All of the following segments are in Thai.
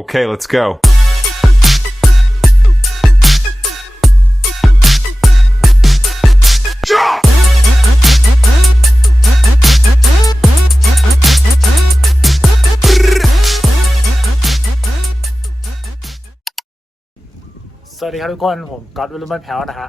Okay, let's go. สวัสดีครับทุกคน ผมก๊อตวิลลุมันแพ้วนะฮะ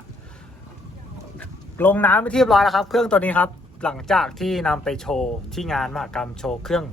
ลงน้ำไปที่เรียบร้อยแล้วครับ เครื่องตัวนี้ครับ หลังจากที่นำไปโชว์ที่งานมหกรรมโชว์เครื่อง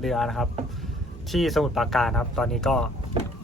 เรือนะครับ ที่สมุทรปราการครับ ตอนนี้ก็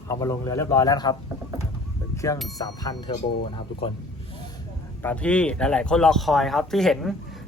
เอามาลงเรือเรียบร้อยแล้วครับ เป็นเครื่อง 3,000 เทอร์โบนะครับทุกคน ตามที่หลาย ๆ คนรอคอยครับที่เห็น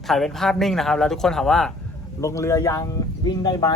ถ่ายเป็นภาพนิ่งนะครับ แล้วทุกคนถามว่าลงเรือยังวิ่งได้ไหม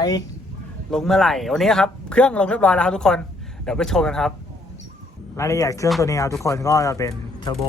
ลงเมื่อไหร่ วันนี้ครับเครื่องลงเรียบร้อยแล้วครับทุกคน เดี๋ยวไปชมกันครับรายละเอียดเครื่องตัวนี้ครับทุกคนก็จะเป็นเทอร์โบ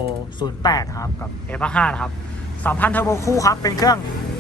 08 ครับ กับ F5 นะครับ 3,000 เทอร์โบคู่ครับ เป็นเครื่อง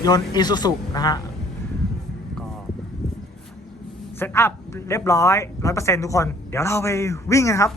ยนต์ Isuzu นะฮะ เซตอัพเรียบร้อย100%ทุกคน เดี๋ยวเราไปวิ่งกันครับ